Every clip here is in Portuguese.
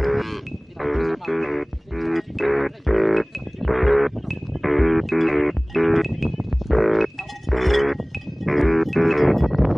Thank you.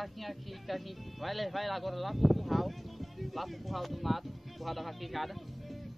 Vaquinha aqui que a gente vai levar ela agora lá pro curral, lá pro curral do mato, curral da vaquejada,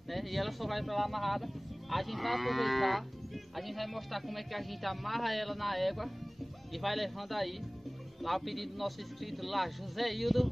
né? E ela só vai pra lá amarrada. A gente vai aproveitar, a gente vai mostrar como é que a gente amarra ela na égua e vai levando aí. Lá o pedido do nosso inscrito lá, José Hildo,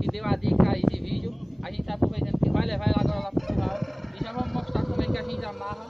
que deu a dica aí de vídeo. A gente tá aproveitando que vai levar ela agora lá pro curral e já vamos mostrar como é que a gente amarra,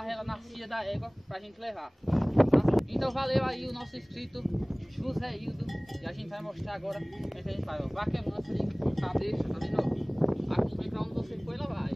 que a gente amarra ela na cia da égua pra gente levar. Tá? Então valeu aí o nosso inscrito José Hildo e a gente vai mostrar agora como é que a gente faz. Vaca é mansa ali, cabeça, tá vendo? Vem pra onde você foi, ela vai.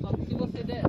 Só que se você der,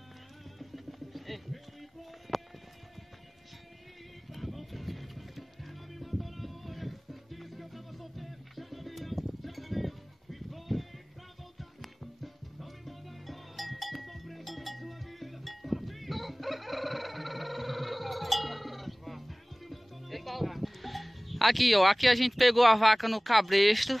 Aqui, ó, aqui a gente pegou a vaca no cabresto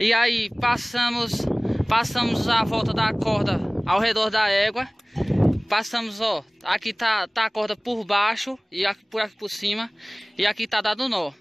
e aí passamos, passamos a volta da corda ao redor da égua. Passamos, ó, aqui tá, tá a corda por baixo e aqui por aqui por cima e aqui tá dado nó.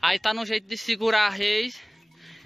Aí tá no jeito de segurar a reis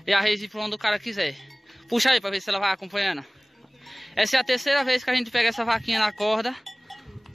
e a reis ir pra onde o cara quiser. Puxa aí pra ver se ela vai acompanhando. Essa é a terceira vez que a gente pega essa vaquinha na corda.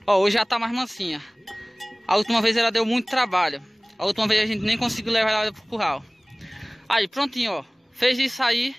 Ó, hoje já tá mais mansinha. A última vez ela deu muito trabalho. A última vez a gente nem conseguiu levar ela pro curral. Aí, prontinho, ó. Fez isso aí.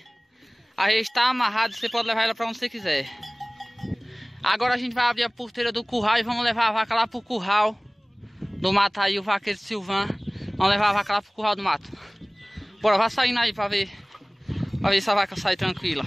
A reis está amarrada, você pode levar ela para onde você quiser. Agora a gente vai abrir a porteira do curral e vamos levar a vaca lá pro curral do mato aí, o vaqueiro Silvan. Vamos levar a vaca lá pro curral do mato. Bora, vai saindo aí pra ver. Pra ver se a vaca sai tranquila.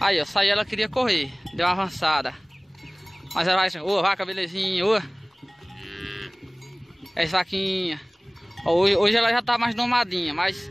Aí, ó, saiu ela queria correr. Deu uma avançada. Mas ela vai assim, ô vaca, belezinha, ô. É vaquinha. Hoje, hoje ela já tá mais domadinha, mas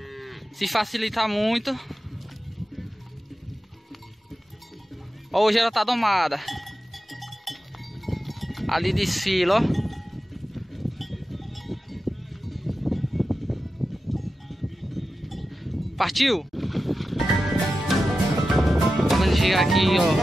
se facilitar muito. Hoje ela tá domada. Ali desfila, ó. Partiu? Vamos chegar aqui, ó.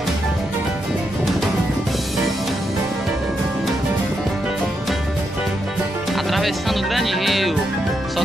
Atravessando o grande rio.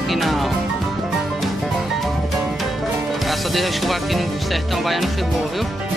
Que não. Graças a Deus a chuva aqui no sertão baiano foi boa, viu?